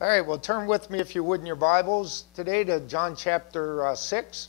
All right, well, turn with me, if you would, in your Bibles today to John chapter uh, 6.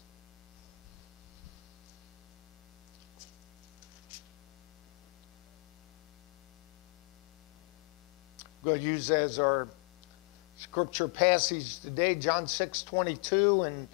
We're going to use as our scripture passage today John 6 22, and,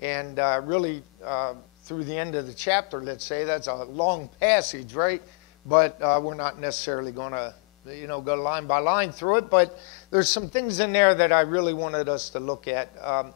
and uh, really uh, through the end of the chapter, let's say. That's a long passage, right? But uh, we're not necessarily going to you know, go line by line through it, but there's some things in there that I really wanted us to look at. Um,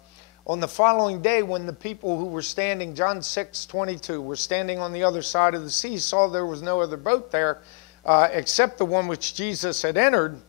on the following day, when the people who were standing, John 6 22, were standing on the other side of the sea, saw there was no other boat there uh, except the one which Jesus had entered.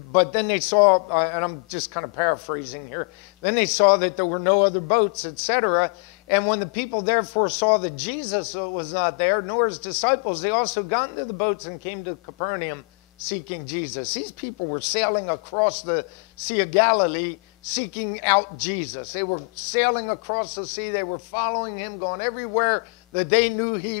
But then they saw, uh, and I'm just kind of paraphrasing here, then they saw that there were no other boats, etc. And when the people therefore saw that Jesus was not there, nor his disciples, they also got into the boats and came to Capernaum seeking Jesus. These people were sailing across the Sea of Galilee seeking out Jesus. They were sailing across the sea, they were following him, going everywhere that they knew he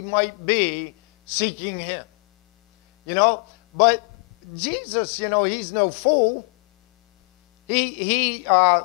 might be, seeking him. You know, but Jesus, you know, he's no fool. He, he, uh,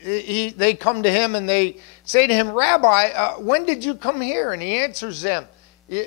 he, they come to him and they say to him, Rabbi, uh, when did you come here? And he answers them.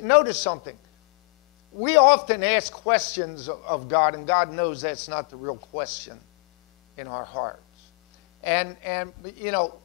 Notice something we often ask questions of God, and God knows that's not the real question in our hearts. And, and you know,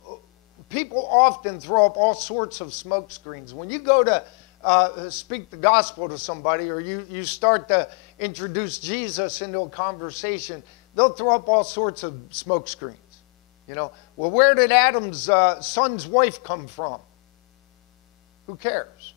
people often throw up all sorts of smoke screens. When you go to uh, speak the gospel to somebody or you, you start to introduce Jesus into a conversation, they'll throw up all sorts of smoke screens. You know, well, where did Adam's uh, son's wife come from? Who cares?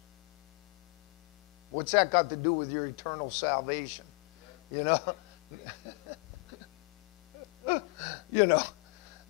What's that got to do with your eternal salvation? You know? you know,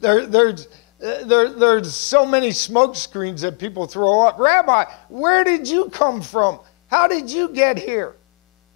there, there's, there, there's so many smoke screens that people throw up. Rabbi, where did you come from? How did you get here?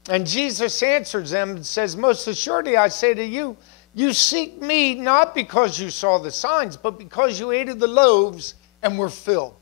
And Jesus answers them and says, Most assuredly, I say to you, you seek me not because you saw the signs, but because you ate of the loaves and were filled.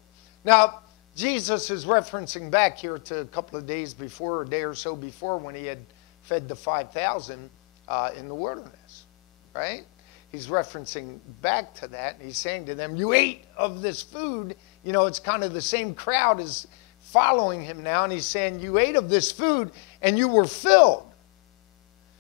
Now, Jesus is referencing back here to a couple of days before, a day or so before, when he had fed the 5,000 uh, in the wilderness, right? He's referencing back to that, and he's saying to them, You ate of this food. You know, it's kind of the same crowd is following him now, and he's saying, You ate of this food and you were filled.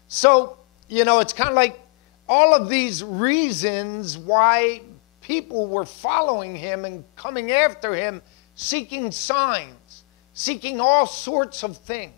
So, you know, it's kind of like all of these reasons why people were following him and coming after him seeking signs, seeking all sorts of things.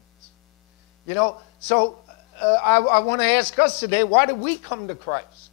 You know, so uh, I, I want to ask us today why did we come to Christ?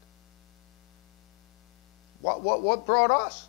What, what, what brought us?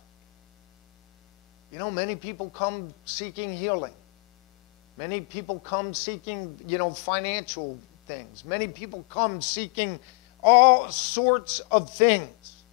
You know, many people come seeking healing. Many people come seeking, you know, financial things. Many people come seeking all sorts of things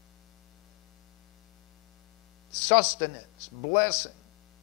sustenance, blessing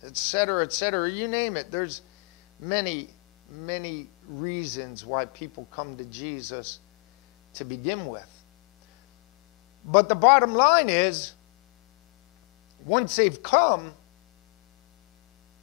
etc., etc. You name it. There's many, many reasons why people come to Jesus to begin with. But the bottom line is, once they've come,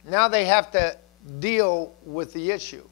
now they have to deal with the issue.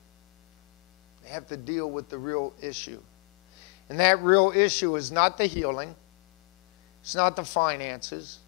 They have to deal with the real issue. And that real issue is not the healing, it's not the finances,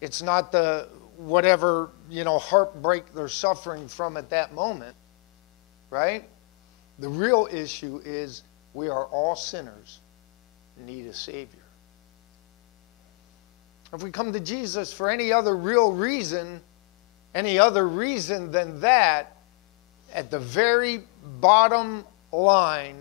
it's not the whatever, you know, heartbreak they're suffering from at that moment, right? The real issue is we are all sinners, need a Savior. If we come to Jesus for any other real reason, any other reason than that, at the very bottom line,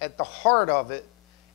at the heart of it,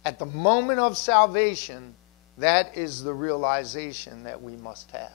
at the moment of salvation, that is the realization that we must have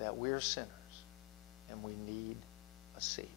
that we're sinners and we need a Savior.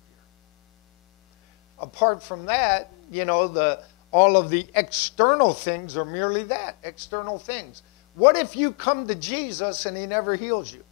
Apart from that, you know, the, all of the external things are merely that external things. What if you come to Jesus and He never heals you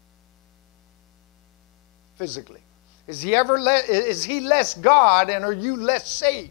physically? Is He ever le- is He less God and are you less saved?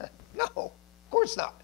no, of course not.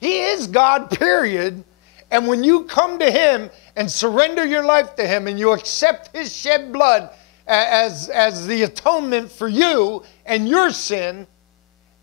He is God, period. And when you come to Him and surrender your life to Him and you accept His shed blood as, as the atonement for you and your sin,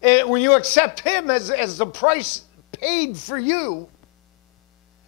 eh, when you accept Him as, as the price paid for you,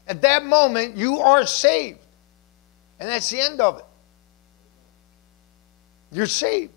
at that moment you are saved. And that's the end of it. You're saved.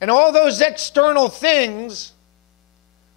And all those external things,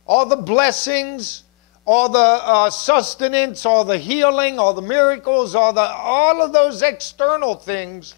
all the blessings, all the uh, sustenance, all the healing, all the miracles, all, the, all of those external things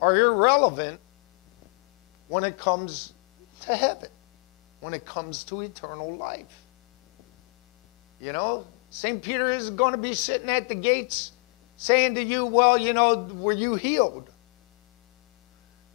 are irrelevant when it comes to heaven, when it comes to eternal life. You know, St. Peter is going to be sitting at the gates saying to you, Well, you know, were you healed?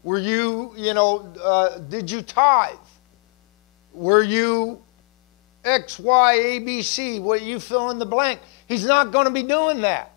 Were you, you know, uh, did you tithe? Were you X, Y, A, B, C? What you fill in the blank? He's not going to be doing that.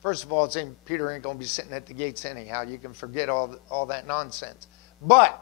First of all, St. Peter ain't going to be sitting at the gates anyhow. You can forget all, all that nonsense. But,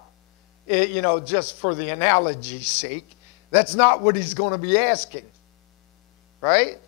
it, you know, just for the analogy's sake, that's not what he's going to be asking. Right?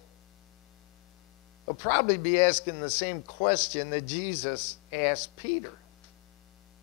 He'll probably be asking the same question that Jesus asked Peter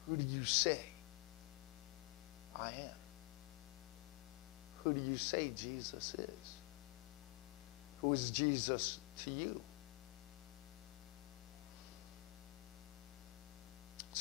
Who do you say I am? Who do you say Jesus is? Who is Jesus to you?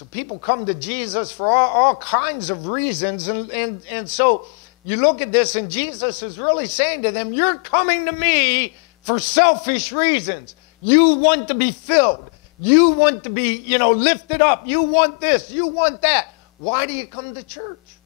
So people come to Jesus for all, all kinds of reasons. And, and, and so you look at this, and Jesus is really saying to them, You're coming to me for selfish reasons. You want to be filled. You want to be, you know, lifted up. You want this. You want that. Why do you come to church?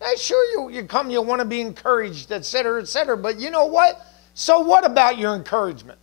Now, sure, you, you come, you want to be encouraged, etc., etc. But you know what? So what about your encouragement?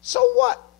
So what?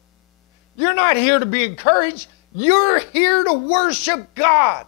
You're not here to be encouraged. You're here to worship God.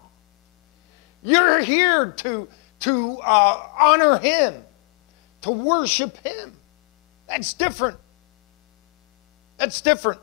You're here to, to uh, honor Him, to worship Him. That's different. That's different.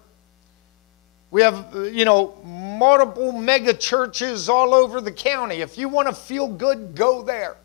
We have, you know, multiple mega churches all over the county. If you want to feel good, go there.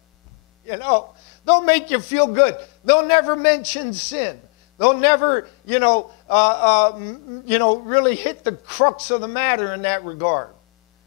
You know, they'll make you feel good. They'll never mention sin. They'll never, you know, uh, uh, you know, really hit the crux of the matter in that regard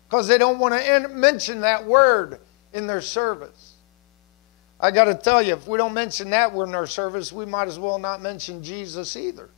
because they don't want to mention that word in their service. I got to tell you, if we don't mention that word in our service, we might as well not mention Jesus either.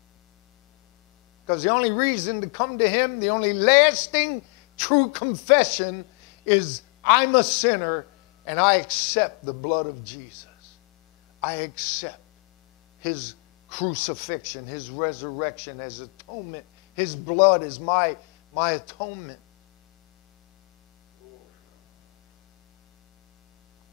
Because the only reason to come to Him, the only lasting true confession is I'm a sinner and I accept the blood of Jesus. I accept His crucifixion, His resurrection as atonement. His blood is my, my atonement.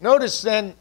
Notice then,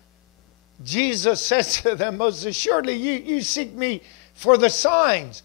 Jesus says to them, Most assuredly, you, you seek me for the signs,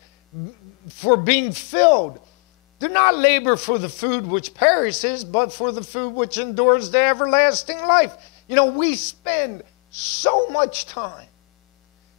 for being filled. Do not labor for the food which perishes, but for the food which endures to everlasting life. You know, we spend so much time.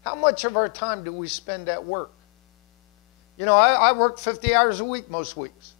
How much of our time do we spend at work? You know, I, I work 50 hours a week most weeks.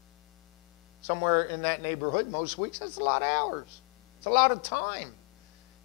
Somewhere in that neighborhood, most weeks. That's a lot of hours. It's a lot of time.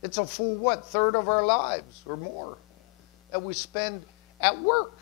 It's a full, what, third of our lives or more that we spend at work.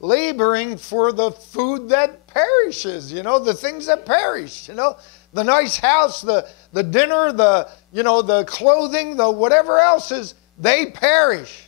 Laboring for the food that perishes, you know, the things that perish, you know, the nice house, the, the dinner, the, you know, the clothing, the whatever else is, they perish.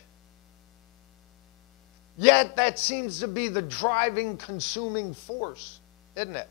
Yet that seems to be the driving, consuming force, isn't it?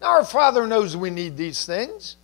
Now, our Father knows we need these things.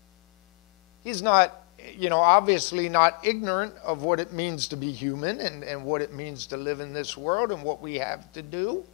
He's not you know, obviously not ignorant of what it means to be human and, and what it means to live in this world and what we have to do.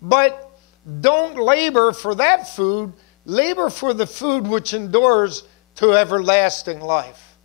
But don't labor for that food, labor for the food which endures to everlasting life,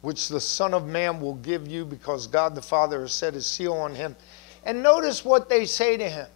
which the Son of Man will give you because God the Father has set his seal on him. And notice what they say to him.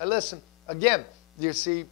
Now listen, again, you see,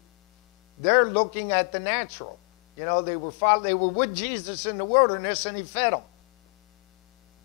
they're looking at the natural. You know, they were, they were with Jesus in the wilderness and he fed them.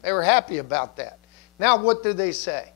They were happy about that. Now, what do they say?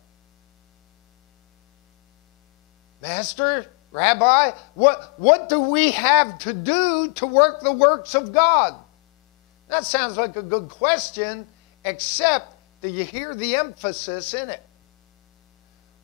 Master, Rabbi, what, what do we have to do to work the works of God? That sounds like a good question, except do you hear the emphasis in it?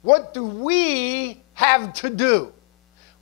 What do we have to do?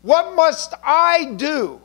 What must I do?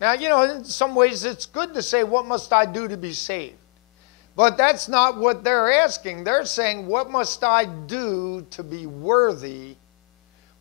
Now, you know, in some ways it's good to say, What must I do to be saved? But that's not what they're asking. They're saying, What must I do to be worthy?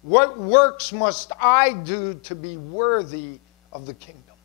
What works must I do to be worthy of the kingdom?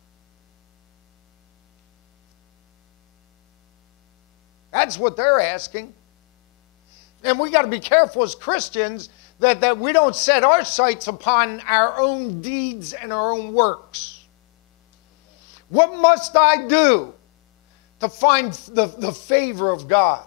That's what they're asking. And we got to be careful as Christians that, that we don't set our sights upon our own deeds and our own works. What must I do to find the, the favor of God?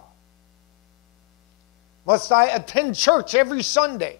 Must I attend church every Sunday?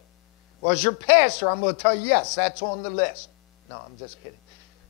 Well, as your pastor, I'm going to tell you, yes, that's on the list. No, I'm just kidding.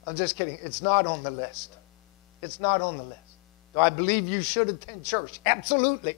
I'm just kidding. It's not on the list. It's not on the list. Do I believe you should attend church? Absolutely.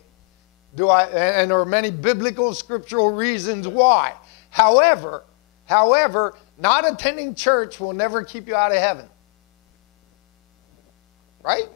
Do I and there are many biblical scriptural reasons why. However, however, not attending church will never keep you out of heaven. Right?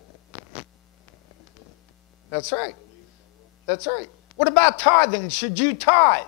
That's right. That's right. What about tithing? Should you tithe?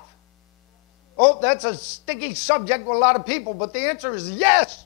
Oh, that's a sticky subject with a lot of people, but the answer is yes.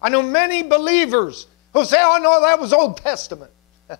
I know many believers who say, oh, no, that was Old Testament.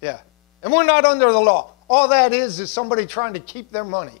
yeah. And we're not under the law. All that is is somebody trying to keep their money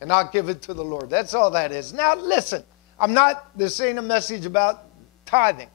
and not give it to the Lord. That's all that is. Now, listen, I'm not, this ain't a message about tithing.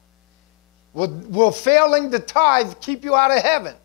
Will, will failing to tithe keep you out of heaven?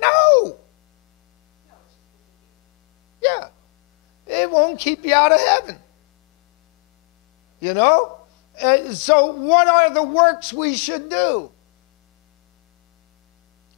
No. Yeah. It won't keep you out of heaven. You know? Uh, so, what are the works we should do?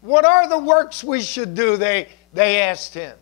What are the works we should do? They, they asked him.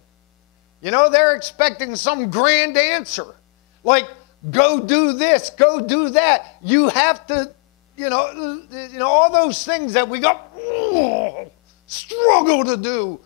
You know, they're expecting some grand answer. Like, go do this, go do that. You have to, you know, you know all those things that we oh, struggle to do.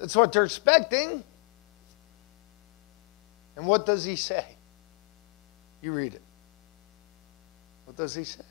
That's what they're expecting. And what does he say? You read it. What does he say?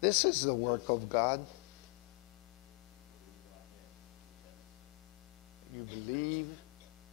This is the work of God. You believe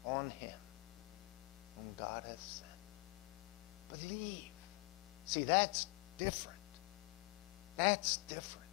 on him whom God hath sent. Believe. See, that's different. That's different.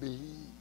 Believe.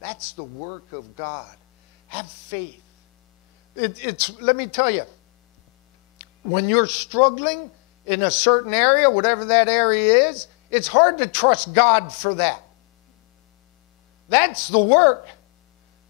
That's the work of God. Have faith. It, it's, let me tell you, when you're struggling in a certain area, whatever that area is, it's hard to trust God for that. That's the work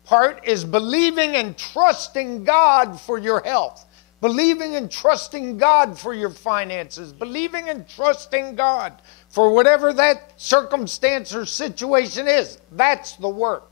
part is believing and trusting God for your health. Believing and trusting God for your finances. Believing and trusting God for whatever that circumstance or situation is. That's the work.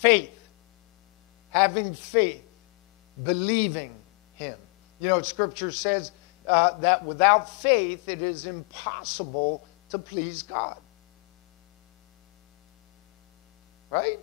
Faith. Having faith believing him. You know, Scripture says uh, that without faith it is impossible to please God. Right?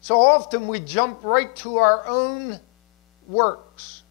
So often we jump right to our own works.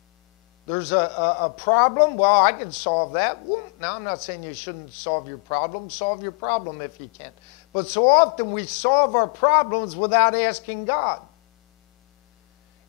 There's a, a, a, problem. Well, I can solve that. Now, I'm not saying you shouldn't solve your problem. Solve your problem if you can. But so often we solve our problems without asking God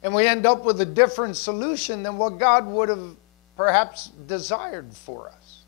and we end up with a different solution than what God would have perhaps desired for us.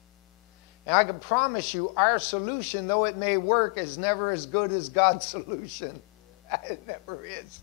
And I can promise you, our solution, though it may work, is never as good as God's solution. It never is.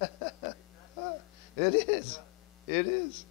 it is. It is.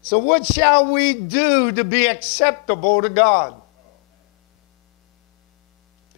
So, what shall we do to be acceptable to God?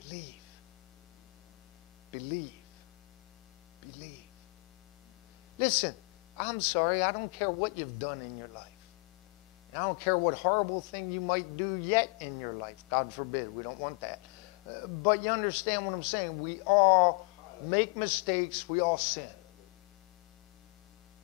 Believe. Believe. Believe. Listen, I'm sorry, I don't care what you've done in your life. And I don't care what horrible thing you might do yet in your life. God forbid, we don't want that. Uh, but you understand what I'm saying? We all make mistakes, we all sin.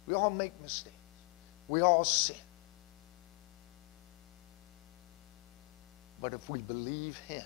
We all make mistakes. We all sin. But if we believe Him,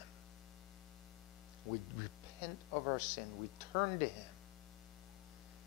we repent of our sin, we turn to Him,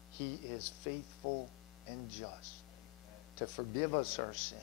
he is faithful and just to forgive us our sin.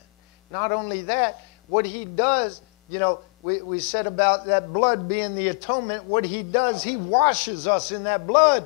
Not only that, what He does, you know, we, we said about that blood being the atonement. What he does, he washes us in that blood.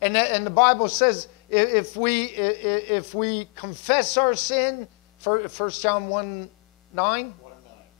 And, and the Bible says if we, if we confess our sin, 1 John 1 9,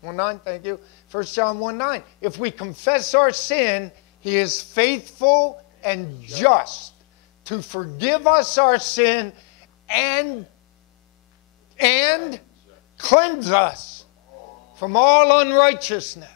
1 9, thank you. 1 John 1 9. If we confess our sin, he is faithful and just to forgive us our sin and and cleanse us from all unrighteousness.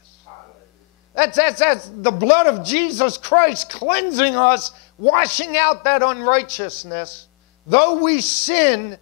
That's, that's, that's the blood of Jesus Christ cleansing us, washing out that unrighteousness. Though we sin,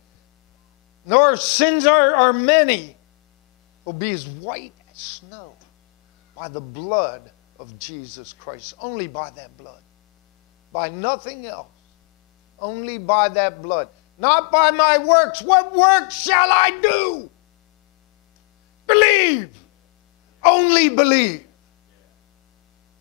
our sins are, are many, will be as white as snow by the blood of Jesus Christ. Only by that blood. By nothing else. Only by that blood. Not by my works. What works shall I do? Believe. Only believe.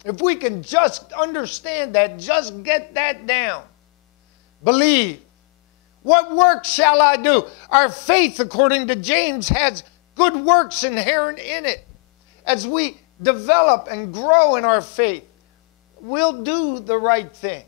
If we can just understand that, just get that down. Believe. What work shall I do? Our faith, according to James, has good works inherent in it. As we develop and grow in our faith, we'll do the right things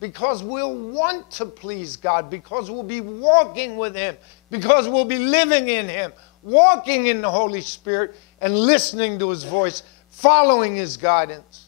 because we'll want to please God, because we'll be walking with Him, because we'll be living in Him, walking in the Holy Spirit, and listening to His voice, following His guidance.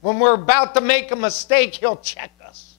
When we're about to make a mistake, He'll check us.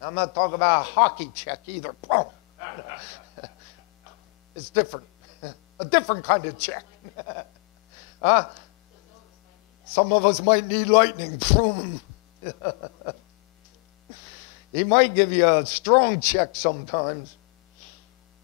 I'm not talking about a hockey check either. it's different, a different kind of check. huh? Some of us might need lightning. he might give you a strong check sometimes.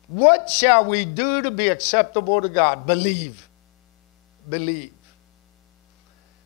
What shall we do to be acceptable to God? Believe. Believe.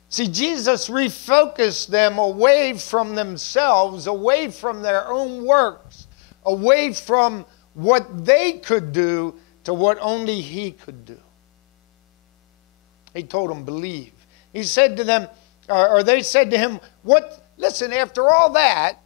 See, Jesus refocused them away from themselves, away from their own works, away from what they could do to what only He could do. He told them, believe. He said to them, or they said to him, What? Listen, after all that,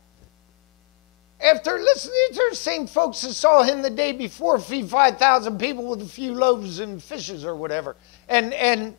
after, listen, these are the same folks that saw him the day before feed 5,000 people with a few loaves and fishes or whatever. And, and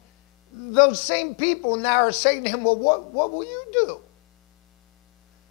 those same people now are saying to him, Well, what, what will you do?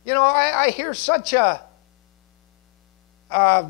You know, I, I hear such a, uh,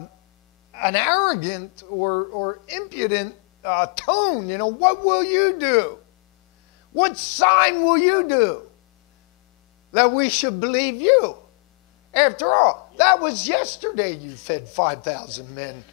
an arrogant or, or impudent uh, tone. You know, what will you do? What sign will you do that we should believe you? After all, that was yesterday you fed 5,000 men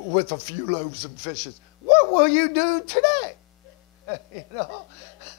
with a few loaves and fishes. What will you do today? you know,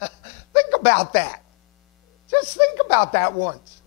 think about that. Just think about that once.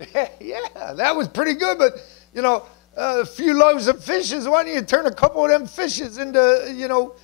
yeah, that was pretty good, but you know, a few loaves of fishes. Why don't you turn a couple of them fishes into, you know,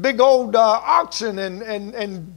big old uh, oxen and, and, and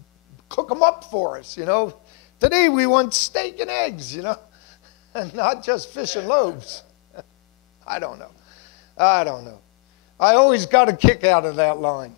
cook them up for us, you know? Today we want steak and eggs, you know, and not just fish and loaves. I don't know. I don't know. I always got a kick out of that line.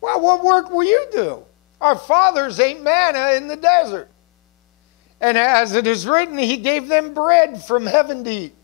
Well, what work will you do? Our fathers ate manna in the desert. And as it is written, he gave them bread from heaven to eat.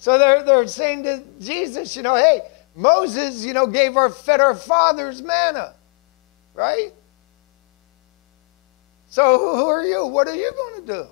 So they're, they're saying to Jesus, you know, hey, Moses, you know, gave our fed our fathers manna, right? So who are you? What are you going to do?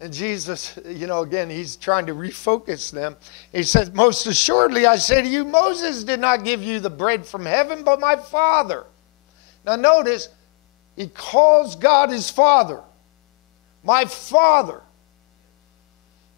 And Jesus, you know, again, he's trying to refocus them. He says, Most assuredly, I say to you, Moses did not give you the bread from heaven, but my Father. Now, notice, he calls God his Father. My Father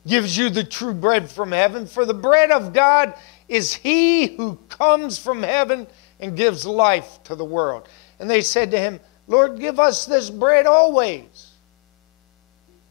gives you the true bread from heaven. For the bread of God is he who comes from heaven and gives life to the world. And they said to him, Lord, give us this bread always.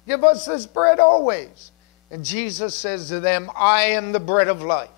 Give us this bread always. And Jesus says to them, I am the bread of life.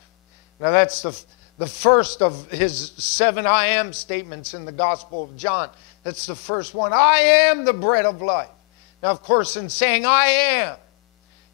Now, that's the, the first of his seven I am statements in the Gospel of John. That's the first one. I am the bread of life. Now, of course, in saying I am,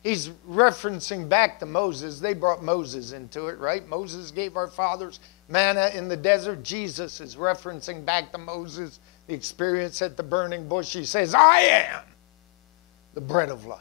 he's referencing back to Moses. They brought Moses into it, right? Moses gave our fathers manna in the desert. Jesus is referencing back to Moses, the experience at the burning bush. He says, I am the bread of life.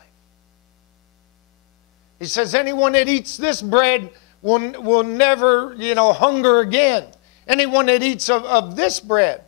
He says, Anyone that eats this bread will, will never, you know, hunger again. Anyone that eats of, of this bread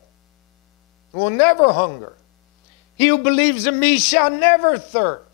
will never hunger. He who believes in me shall never thirst.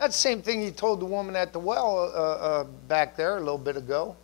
That's the same thing he told the woman at the well uh, uh, back there a little bit ago,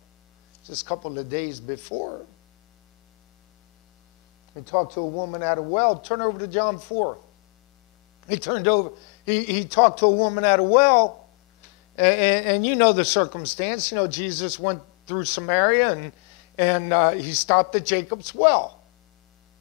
just a couple of days before. He talked to a woman at a well. Turn over to John 4. He turned over, he, he talked to a woman at a well, and, and you know the circumstance. You know, Jesus went through Samaria and, and uh, he stopped at Jacob's well.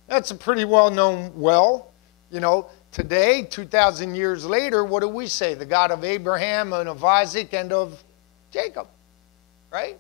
That's a pretty well known well. You know, today, 2,000 years later, what do we say? The God of Abraham and of Isaac and of Jacob, right?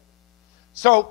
So,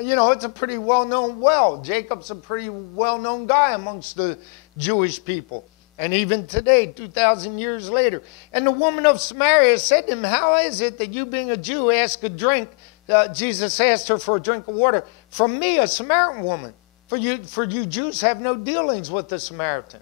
you know, it's a pretty well known well. Jacob's a pretty well known guy amongst the Jewish people. And even today, 2,000 years later. And the woman of Samaria said to him, How is it that you, being a Jew, ask a drink? Uh, Jesus asked her for a drink of water from me, a Samaritan woman. For you, for you Jews have no dealings with the Samaritan.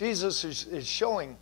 Jesus is, is showing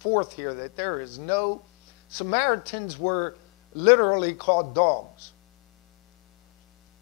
forth here that there is no. Samaritans were literally called dogs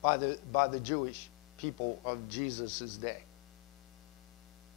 by the, by the Jewish people of Jesus' day.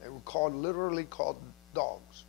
They were called, literally called dogs.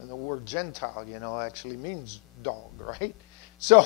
And the word Gentile, you know, actually means dog, right? So,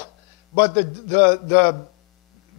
but the, the, the,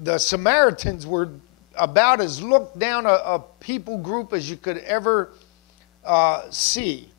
the Samaritans were about as looked down a, a people group as you could ever uh, see.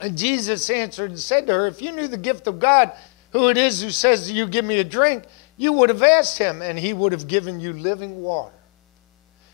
And Jesus answered and said to her, If you knew the gift of God, who it is who says to you, Give me a drink, you would have asked him, and he would have given you living water.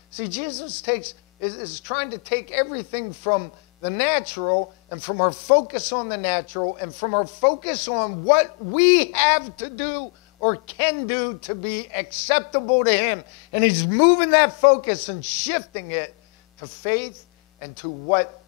See, Jesus takes is, is trying to take everything from the natural and from our focus on the natural and from our focus on what we have to do or can do to be acceptable to Him. And He's moving that focus and shifting it to faith and to what,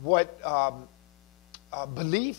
what um, uh, belief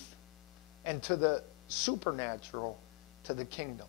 and to the supernatural, to the kingdom,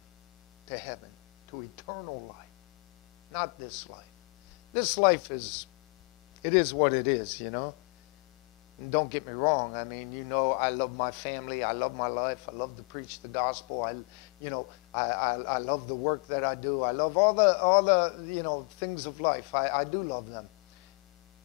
to heaven, to eternal life, not this life. This life is it is what it is, you know. And don't get me wrong. I mean, you know, I love my family. I love my life. I love to preach the gospel. I, you know, I, I, I love the work that I do. I love all the, all the, you know, things of life. I, I do love them.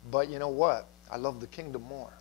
But you know what? I love the kingdom more.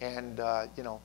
And, uh, you know,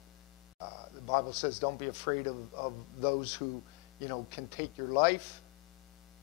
uh, the Bible says don't be afraid of, of those who, you know, can take your life,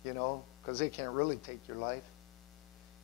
you know, because they can't really take your life.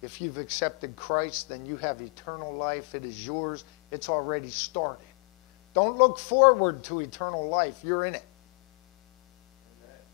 If you've accepted Christ, then you have eternal life. It is yours, it's already started. Don't look forward to eternal life. You're in it.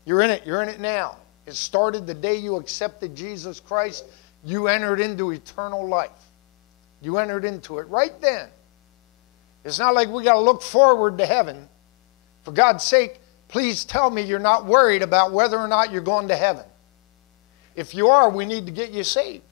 You're in it. You're in it now. It started the day you accepted Jesus Christ. You entered into eternal life. You entered into it right then. It's not like we got to look forward to heaven. For God's sake, please tell me you're not worried about whether or not you're going to heaven. If you are, we need to get you saved.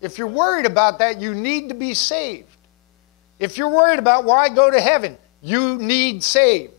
If you're worried about that, you need to be saved. If you're worried about why go to heaven, you need saved.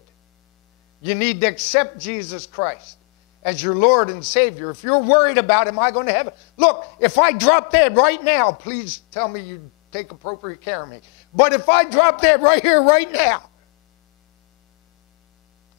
You need to accept Jesus Christ as your Lord and Savior. If you're worried about, am I going to heaven? Look, if I drop dead right now, please tell me you take appropriate care of me. But if I drop dead right here, right now,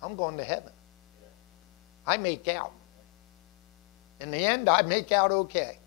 I'm going to heaven. I make out. In the end, I make out okay.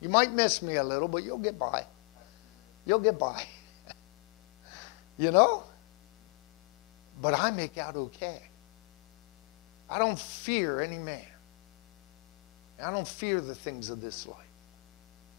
You might miss me a little, but you'll get by. You'll get by. you know? But I make out okay. I don't fear any man. I don't fear the things of this life.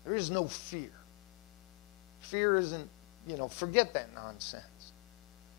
There is no fear. Fear isn't, you know, forget that nonsense.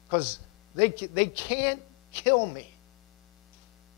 Because they, they can't kill me.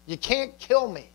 You can't kill me.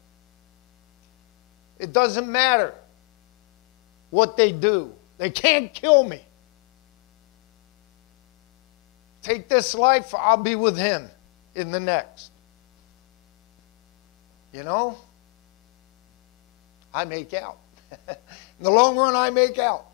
It doesn't matter what they do. They can't kill me. Take this life, I'll be with him in the next. You know? I make out. in the long run, I make out.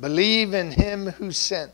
Believe in him who sent.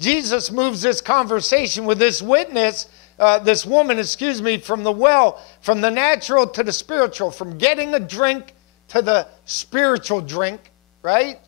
Jesus moves this conversation with this witness uh, this woman, excuse me, from the well, from the natural to the spiritual, from getting a drink to the spiritual drink, right?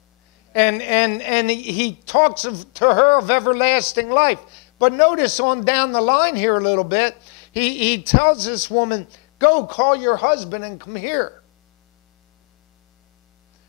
And, and, and he talks of, to her of everlasting life. But notice on down the line here a little bit, he, he tells this woman, Go call your husband and come here.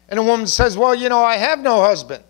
And the woman says, Well, you know, I have no husband.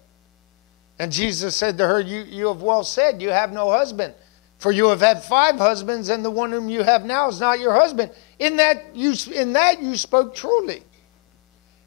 And Jesus said to her, You, you have well said, you have no husband. For you have had five husbands, and the one whom you have now is not your husband. In that you, in that you spoke truly.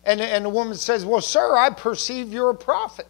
And, and the woman says, Well, sir, I perceive you're a prophet.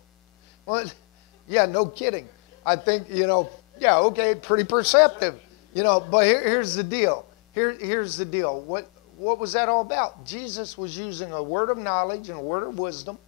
Well, yeah, no kidding. I think, you know, yeah, okay, pretty perceptive. You know, but here, here's the deal. Here, here's the deal. What, what was that all about? Jesus was using a word of knowledge and a word of wisdom,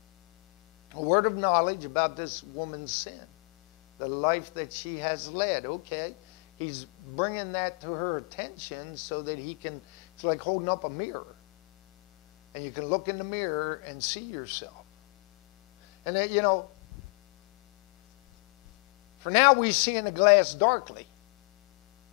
a word of knowledge about this woman's sin, the life that she has led. Okay, he's bringing that to her attention so that he can, it's like holding up a mirror. And you can look in the mirror and see yourself. And that, you know, for now we see in the glass darkly.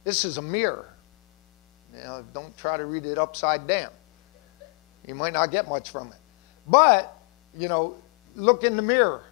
This is a mirror. Now, don't try to read it upside down. You might not get much from it. But, you know, look in the mirror.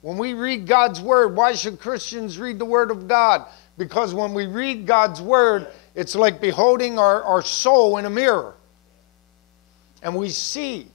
When we read God's Word, why should Christians read the Word of God? Because when we read God's Word, it's like beholding our, our soul in a mirror. And we see.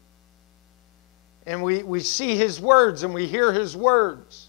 And we, we see His words and we hear His words.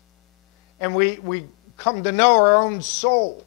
And we, we come to know our own soul.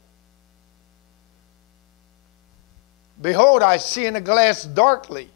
Behold, I see in a glass darkly.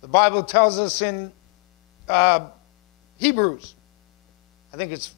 The Bible tells us in uh, Hebrews, I think it's,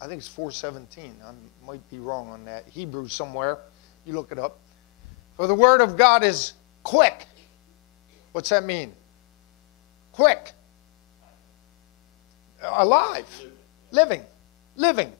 I think it's 417. I might be wrong on that. Hebrews somewhere. You look it up. For the word of God is quick. What's that mean? Quick. Alive. Living. Living.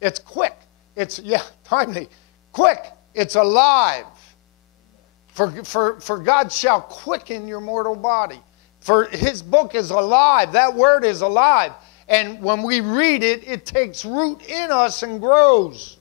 It's quick. It's, yeah, timely. Quick. It's alive. For, for, for God shall quicken your mortal body. For his book is alive. That word is alive. And when we read it, it takes root in us and grows.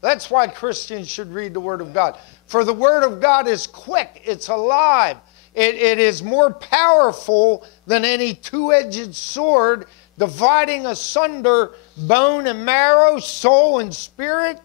That's why Christians should read the Word of God. For the Word of God is quick, it's alive, it, it is more powerful than any two edged sword, dividing asunder bone and marrow, soul and spirit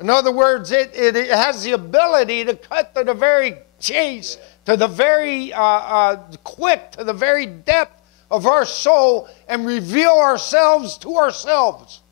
in other words, it, it, it has the ability to cut to the very chase, to the very uh, uh, quick, to the very depth of our soul and reveal ourselves to ourselves.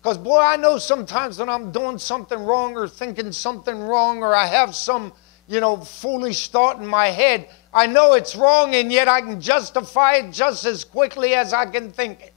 Because, boy, I know sometimes when I'm doing something wrong or thinking something wrong or I have some, you know, foolish thought in my head, I know it's wrong and yet I can justify it just as quickly as I can think it.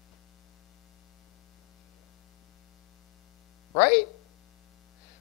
right?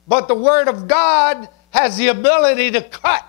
But the Word of God has the ability to cut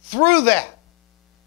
through that,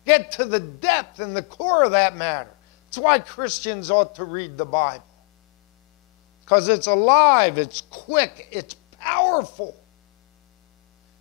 get to the depth and the core of that matter. That's why Christians ought to read the Bible. Because it's alive, it's quick, it's powerful.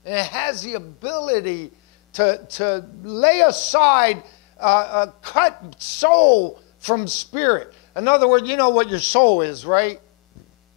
And it has the ability to, to lay aside uh, a cut soul from spirit. In other words, you know what your soul is, right?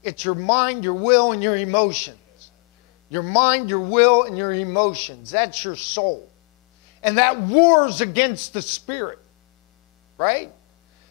It's your mind, your will, and your emotions. Your mind, your will, and your emotions. That's your soul. And that wars against the spirit, right?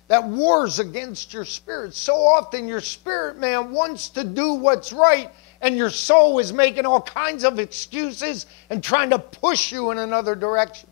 That wars against your spirit. So often, your spirit man wants to do what's right, and your soul is making all kinds of excuses and trying to push you in another direction.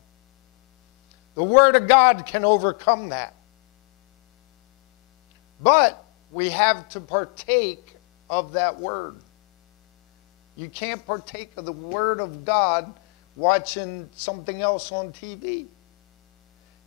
The Word of God can overcome that. But we have to partake of that word. You can't partake of the word of God watching something else on TV.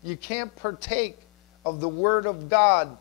You can't partake of the word of God,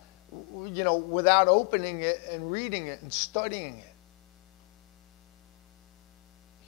you know, without opening it and reading it and studying it.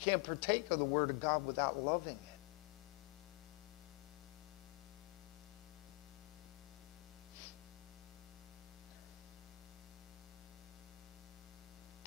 Can't partake of the word of God without loving it.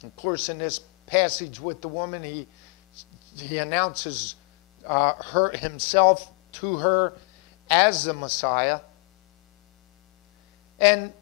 Of course, in this passage with the woman, he, he announces uh, her, himself to her as the Messiah. And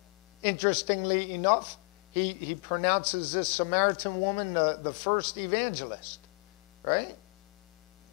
interestingly enough, he, he pronounces this Samaritan woman the, the first evangelist, right?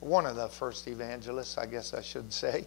One of the first evangelists, I guess I should say,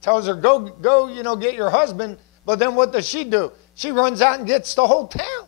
tells her, go, go, you know, get your husband. But then what does she do? She runs out and gets the whole town.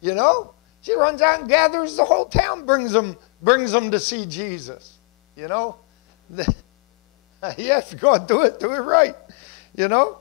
You know? She runs out and gathers the whole town, brings them, brings them to see Jesus. You know? yes, go and do it, do it right. You know?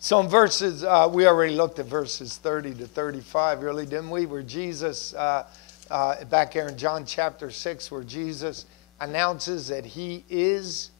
Some verses, uh, we already looked at verses 30 to 35, really, didn't we? Where Jesus, uh, uh, back here in John chapter 6, where Jesus announces that he is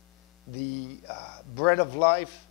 the uh, bread of life.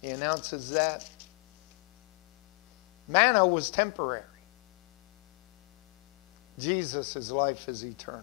He announces that. Manna was temporary. Jesus' life is eternal.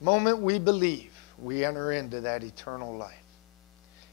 Moment we believe, we enter into that eternal life.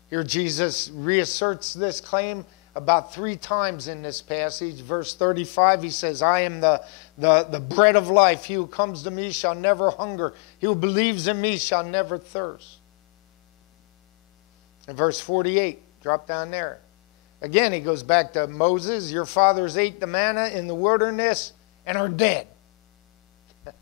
Here, Jesus reasserts this claim about three times in this passage. Verse 35, he says, I am the, the, the bread of life. He who comes to me shall never hunger. He who believes in me shall never thirst. In verse 48, drop down there. Again, he goes back to Moses. Your fathers ate the manna in the wilderness and are dead.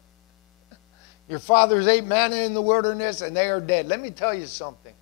Your fathers ate manna in the wilderness and they are dead. Let me tell you something.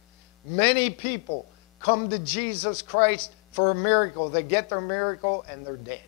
Many people come to Jesus Christ for a miracle. They get their miracle and they're dead.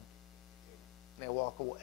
And they walk away.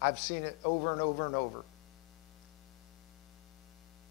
I've seen it over and over and over.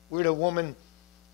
We had a woman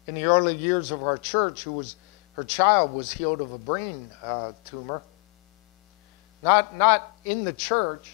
in the early years of our church who was, her child was healed of a brain uh, tumor. Not, not in the church,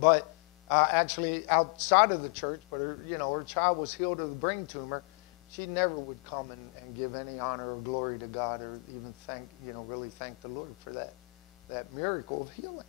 but uh, actually outside of the church, but her, you know, her child was healed of a brain tumor she never would come and, and give any honor or glory to God or even thank, you know, really thank the Lord for that, that miracle of healing.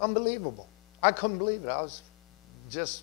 Unbelievable. I couldn't believe it. I was just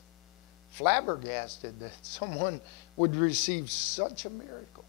flabbergasted that someone would receive such a miracle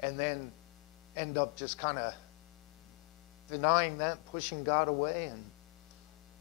and then end up just kind of denying that, pushing God away, and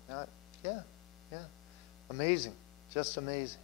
not, yeah, yeah. Amazing. Just amazing.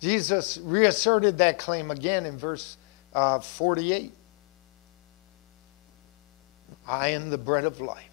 Jesus reasserted that claim again in verse uh, 48. I am the bread of life.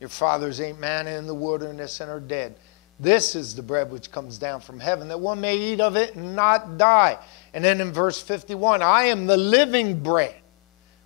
Your fathers ate manna in the wilderness and are dead. This is the bread which comes down from heaven, that one may eat of it and not die. And then in verse 51, I am the living bread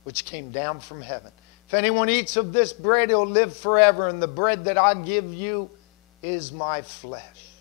which came down from heaven. If anyone eats of this bread, he'll live forever, and the bread that I give you is my flesh.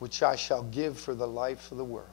Which I shall give for the life of the world.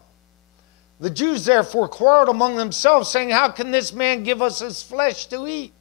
The Jews therefore quarreled among themselves, saying, How can this man give us his flesh to eat?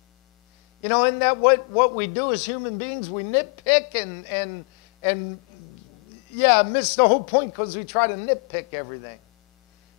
You know, isn't that what, what we do as human beings? We nitpick and, and, and yeah, miss the whole point because we try to nitpick everything.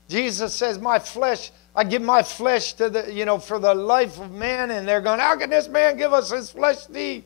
Jesus says, My flesh, I give my flesh to the, you know, for the life of man, and they're going, How can this man give us his flesh to eat?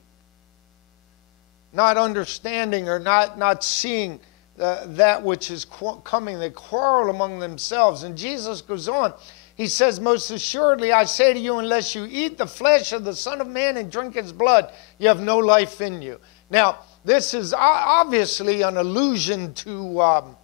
Not understanding or not, not seeing uh, that which is coming. They quarrel among themselves. And Jesus goes on. He says, Most assuredly, I say to you, unless you eat the flesh of the Son of Man and drink his blood, you have no life in you. Now, this is obviously an allusion to um,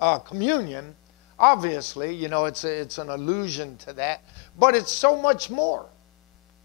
uh, communion. Obviously, you know, it's, a, it's an allusion to that. But it's so much more.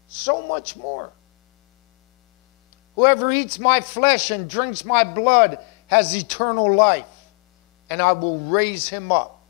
So much more. Whoever eats my flesh and drinks my blood has eternal life, and I will raise him up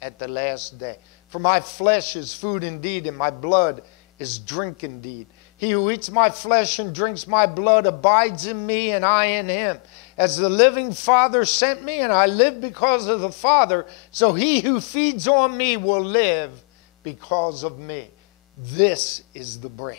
at the last day. For my flesh is food indeed, and my blood is drink indeed. He who eats my flesh and drinks my blood abides in me, and I in him. As the living Father sent me, and I live because of the Father, so he who feeds on me will live because of me. This is the bread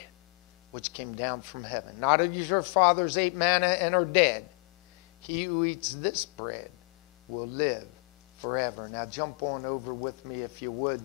which came down from heaven. Not as your fathers ate manna and are dead. He who eats this bread will live forever. Now, jump on over with me, if you would,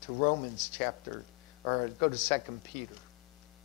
to Romans chapter, or go to Second Peter.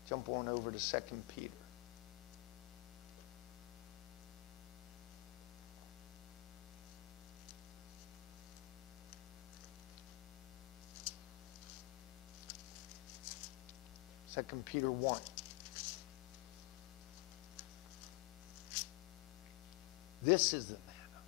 Jump on over to Second Peter. Second Peter 1. This is the manna.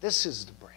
This is the bread.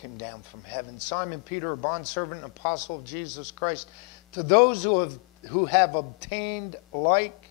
Came down from heaven. Simon Peter, a bondservant and apostle of Jesus Christ, to those who have who have obtained like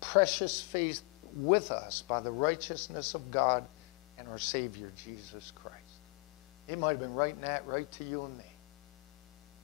precious faith with us by the righteousness of God and our Savior Jesus Christ. It might have been writing that right to you and me.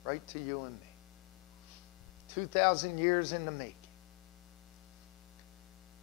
Right to you and me. 2,000 years in the making.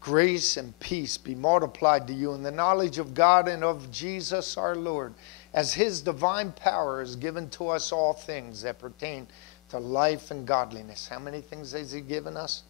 Grace and peace be multiplied to you in the knowledge of God and of Jesus our Lord, as his divine power has given to us all things that pertain to life and godliness. How many things has he given us?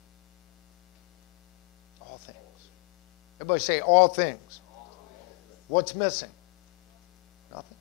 All things. Everybody say, all things. What's missing? Nothing.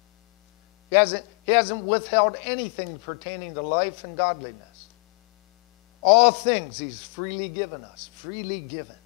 He hasn't, he hasn't withheld anything pertaining to life and godliness. All things he's freely given us, freely given.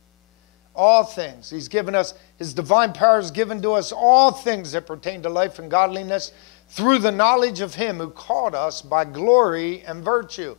All things. He's given us, his divine power is given to us all things that pertain to life and godliness through the knowledge of him who called us by glory and virtue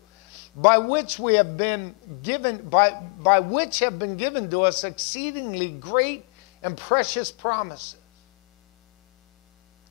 by which we have been given by, by which have been given to us exceedingly great and precious promises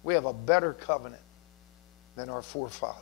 we have a better covenant than our forefathers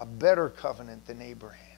a better covenant than abraham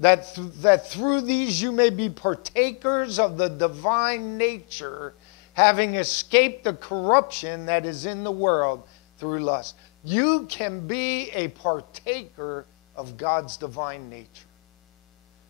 that, th- that through these you may be partakers of the divine nature having escaped the corruption that is in the world through lust you can be a partaker of God's divine nature.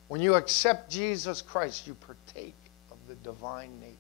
When you accept Jesus Christ, you partake of the divine nature.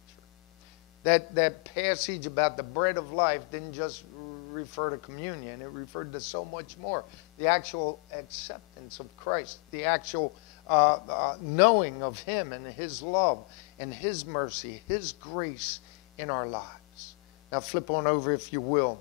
That, that passage about the bread of life didn't just refer to communion, it referred to so much more. The actual acceptance of Christ, the actual uh, uh, knowing of Him and His love and His mercy, His grace in our lives. Now, flip on over, if you will,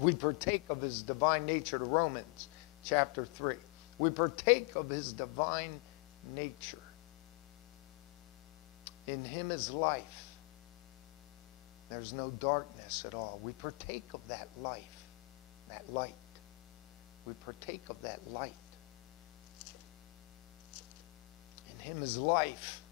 we partake of his divine nature to Romans chapter 3. We partake of his divine nature. In him is life. There's no darkness at all. We partake of that life, that light. We partake of that light. In him is life.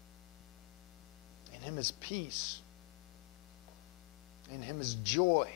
In him is peace. In him is joy.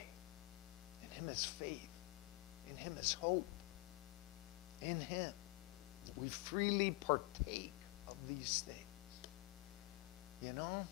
In Him is faith. In Him is hope. In Him. We freely partake of these things. You know?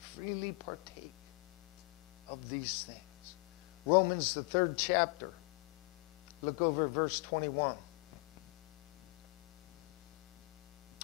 Freely partake of these things. Romans, the third chapter. Look over verse 21.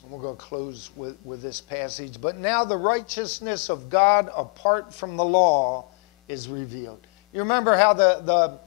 And we're going to close with, with this passage. But now the righteousness of God apart from the law is revealed. You remember how the, the,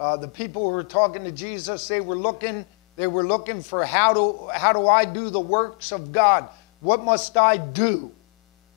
uh, the people who were talking to Jesus, they were looking, they were looking for how do, how do I do the works of God? What must I do?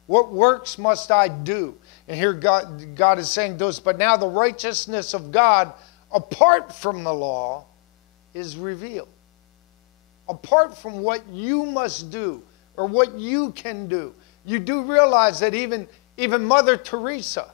What works must I do? And here God, God is saying us, but now the righteousness of God apart from the law is revealed. Apart from what you must do or what you can do. You do realize that even, even Mother Teresa,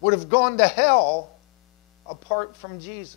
would have gone to hell apart from Jesus.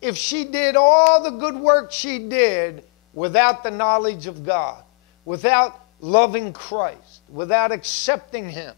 If she did all the good work she did without the knowledge of God, without loving Christ, without accepting Him,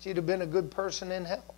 she'd have been a good person in hell.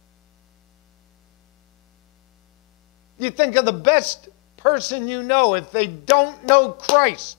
You think of the best person you know if they don't know Christ.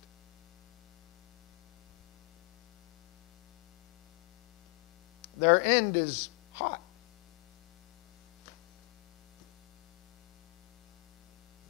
their end is hot.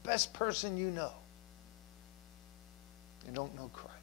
Best person you know. You don't know Christ.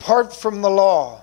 Apart from the law,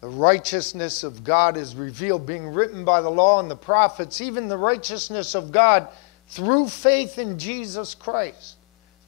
the righteousness of God is revealed, being written by the law and the prophets, even the righteousness of God through faith in Jesus Christ,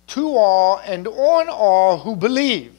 to all and on all who believe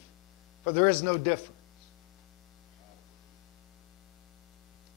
for there is no difference.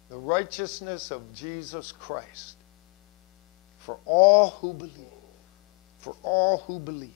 The righteousness of Jesus Christ for all who believe. For all who believe.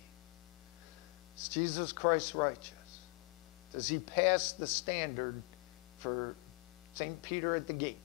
Is Jesus Christ righteous? Does he pass the standard for St. Peter at the gate?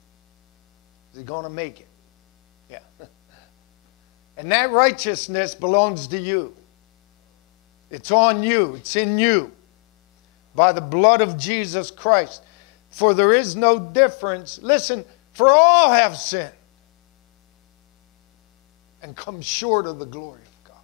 Is he going to make it? Yeah. and that righteousness belongs to you. It's on you, it's in you by the blood of Jesus Christ. For there is no difference. Listen, For all have sinned and come short of the glory of God.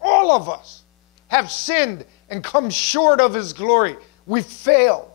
All of us have sinned and come short of His glory. We fail.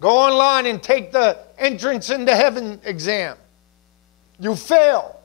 Go online and take the entrance into heaven exam. You fail.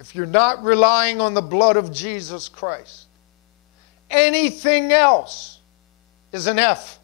If you're not relying on the blood of Jesus Christ, anything else is an F.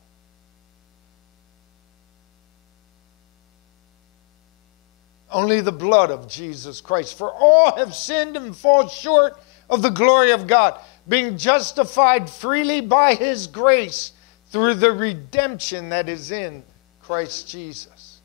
Only the blood of Jesus Christ. For all have sinned and fall short of the glory of God, being justified freely by his grace through the redemption that is in Christ Jesus,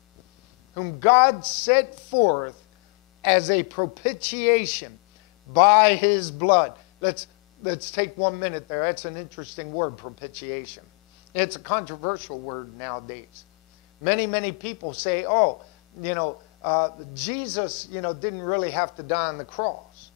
whom God set forth as a propitiation by his blood. Let's, let's take one minute there. That's an interesting word, propitiation. It's a controversial word nowadays. Many, many people say, oh, you know, uh, Jesus, you know, didn't really have to die on the cross.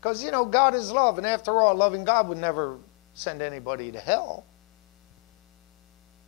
Because, you know, God is love, and after all, loving God would never send anybody to hell.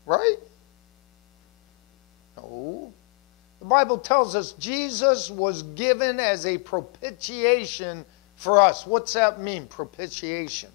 Right? No. The Bible tells us Jesus was given as a propitiation for us. What's that mean, propitiation?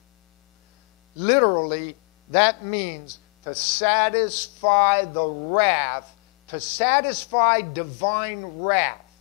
Literally, that means to satisfy the wrath to satisfy divine wrath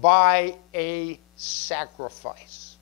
by a sacrifice.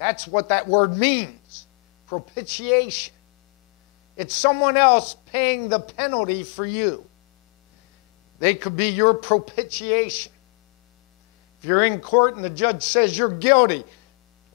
That's what that word means propitiation. It's someone else paying the penalty for you. They could be your propitiation. If you're in court and the judge says you're guilty,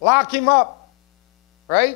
lock him up, right?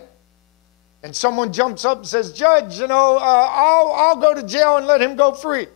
And someone jumps up and says, Judge, you know, uh, I'll, I'll go to jail and let him go free.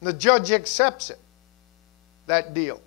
And the judge accepts it, that deal.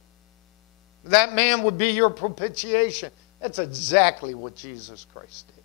That man would be your propitiation. That's exactly what Jesus Christ did.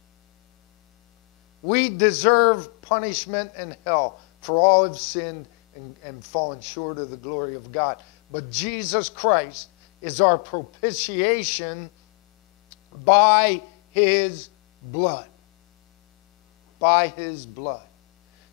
We deserve punishment and hell, for all have sinned and, and fallen short of the glory of God. But Jesus Christ is our propitiation by his blood. By his blood.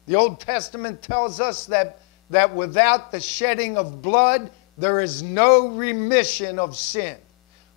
The Old Testament tells us that, that without the shedding of blood, there is no remission of sin.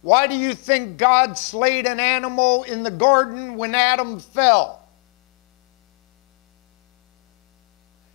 Why do you think God slayed an animal in the garden when Adam fell?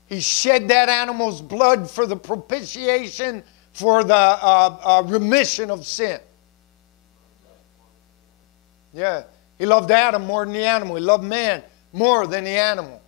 He shed that animal's blood for the propitiation, for the uh, uh, remission of sin. Yeah. He loved Adam more than the animal. He loved man more than the animal.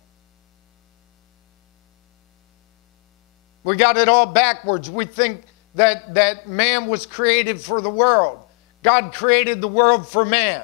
We got it all backwards. We think that, that man was created for the world. God created the world for man,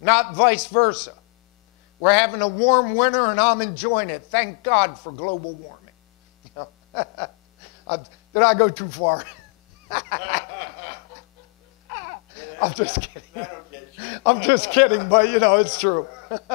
not vice versa. We're having a warm winter and I'm enjoying it. Thank God for global warming. Did I go too far? I'm just kidding. I'm just kidding, but you know, it's true.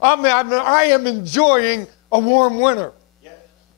I'm, I'm, I am enjoying a warm winter.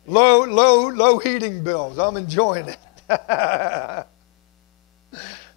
Low, low, low heating bills. I'm enjoying it.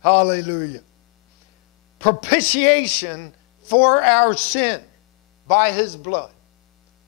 Hallelujah. Propitiation for our sin by his blood.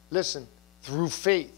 Listen, through faith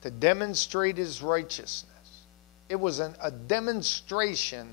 to demonstrate his righteousness. It was an, a demonstration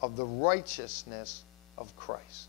of the righteousness of Christ,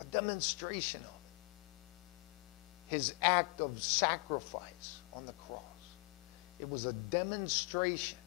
a demonstration of it. His act of sacrifice on the cross. It was a demonstration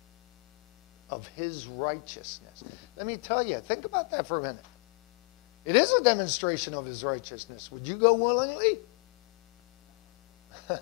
of his righteousness. Let me tell you, think about that for a minute. It is a demonstration of his righteousness. Would you go willingly?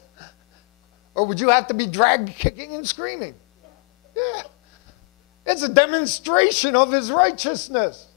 or would you have to be dragged kicking and screaming? Yeah. It's a demonstration of his righteousness.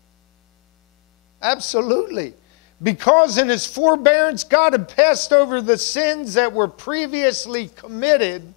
Absolutely. Because in his forbearance, God had passed over the sins that were previously committed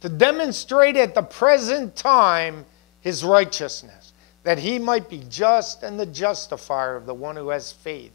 to demonstrate at the present time his righteousness, that he might be just and the justifier of the one who has faith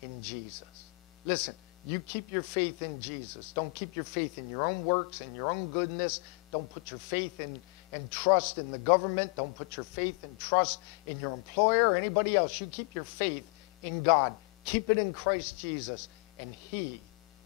in Jesus. Listen, You keep your faith in Jesus. Don't keep your faith in your own works and your own goodness. Don't put your faith in and trust in the government. Don't put your faith and trust in your employer or anybody else. You keep your faith in God. Keep it in Christ Jesus, and He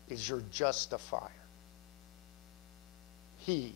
is your justifier. He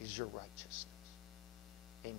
is your righteousness. Amen.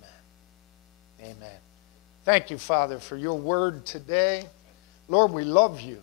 Amen. Thank you, Father, for your word today. Lord, we love you.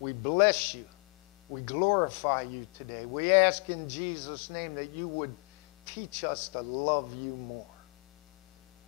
We bless you. We glorify you today. We ask in Jesus' name that you would teach us to love you more.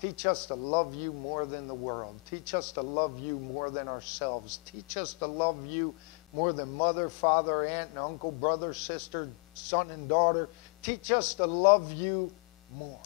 Teach us to love you more than the world. Teach us to love you more than ourselves. Teach us to love you more than mother, father, aunt, and uncle, brother, sister, son, and daughter. Teach us to love you more.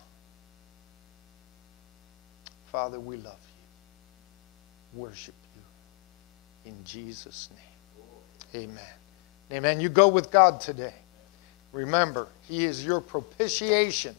Father, we love you. Worship you. In Jesus' name. Amen. Amen. You go with God today. Remember, He is your propitiation